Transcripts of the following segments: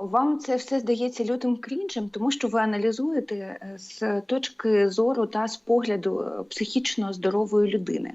вам це все здається лютим крінжем, тому що ви аналізуєте е, з точки зору та з погляду е, психічно здорової людини.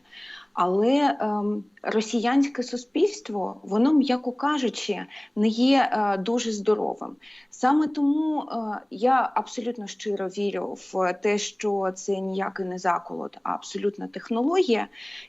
Але ем, росіянське суспільство, воно, м'яко кажучи, не є е, дуже здоровим. Саме тому е, я абсолютно щиро вірю в те, що це ніякий не заколот, а абсолютна технологія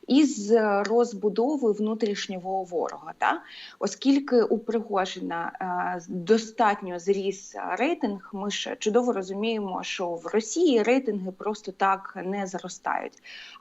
із розбудови внутрішнього ворога. Та? Оскільки у Пригожина е, достатньо зріс рейтинг, ми ж чудово розуміємо, що в Росії рейтинги просто так не зростають.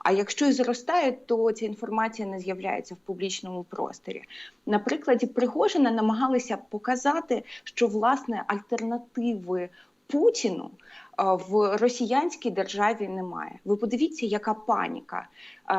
А якщо і зростають, то ця інформація не з'являється в публічному просторі. На прикладі Пригожина намагалися показати, що власне альтернативи Путіну в росіянській державі немає. Ви подивіться, яка паніка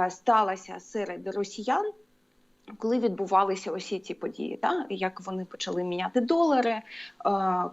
сталася серед росіян. Коли відбувалися усі ці події, та як вони почали міняти долари, е,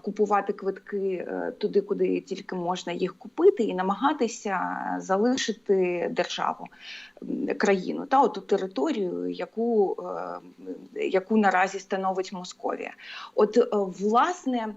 купувати квитки е, туди, куди тільки можна їх купити, і намагатися залишити державу, країну та оту територію, яку, е, яку наразі становить Московія. От власне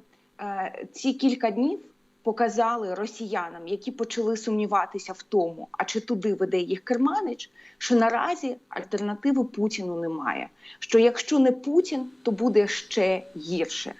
ці кілька днів показали росіянам, які почали сумніватися в тому, а чи туди веде їх керманич, що наразі альтернативи Путіну немає. Що якщо не Путін, то буде ще гірше.